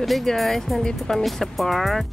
Today guys, nandito kami sa park.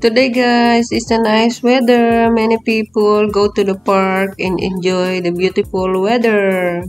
Today guys, it's a nice weather. Many people go to the park and enjoy the beautiful weather.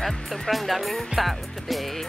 At sobrang daming tao today.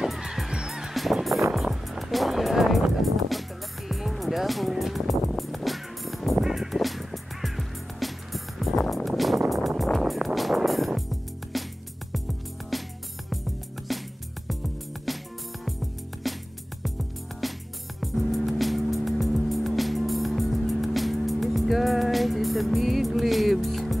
Guys is a big leaves.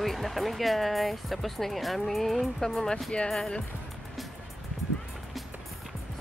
Pauwi na kami guys. Tapos na yung aming pamamasyal.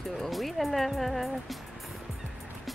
So, uwi na.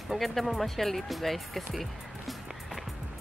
Maganda mamasyal dito guys kasi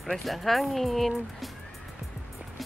fresh ang hangin.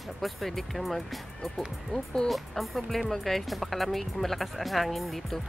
Tapos pwede kang mag-upo-upo. Ang problema guys, napakalamig, malakas ang hangin dito.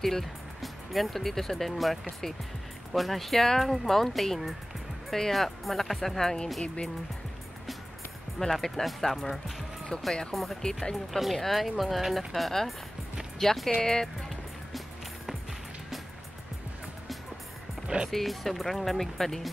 Still, ganito dito sa Denmark kasi wala siyang mountain. Kaya malakas ang hangin even malapit na ang summer. So, kaya kung makikita nyo kami ay mga naka-jacket. Kasi sobrang lamig pa din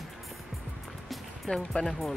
ng panahon.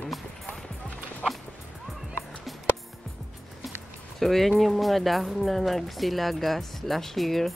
So, yan yung mga dahon na nagsilagas last year.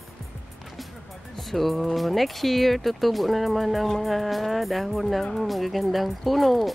So, next year, tutubo na naman ang mga dahon ng magagandang puno.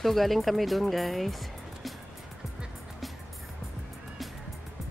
So, galing kami doon, guys.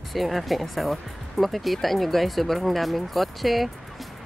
Kasi yung aking asawa. Makikita nyo, guys, sobrang daming kotse.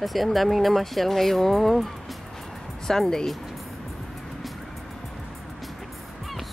Kasi ang daming namasyal ngayong Sunday.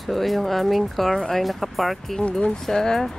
So, yung aming car ay nakaparking doon sa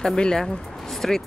kabilang street.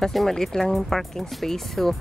Kasi maliit lang yung parking space. So,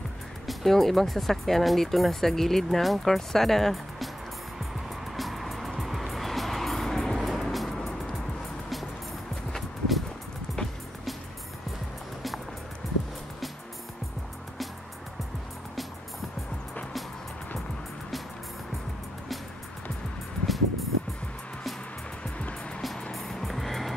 yung ibang sasakyan nandito na sa gilid ng karsada.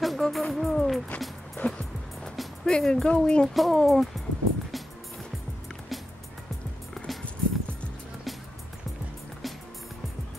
Go, go, go, go. We're going home.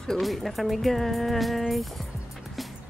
So, uwi na kami, guys.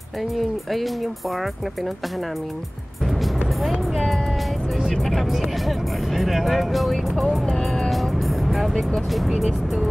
Ayun, ayun yung park na pinuntahan namin. So, ngayon, guys. Uwi na kami. We're going home now. Uh, because we finished to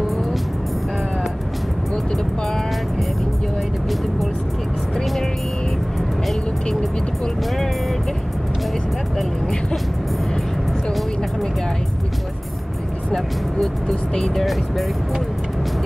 not good to stay there. It's very cool.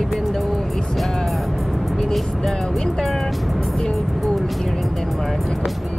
Even though it's uh, finished the winter, it's still cool here in Denmark because we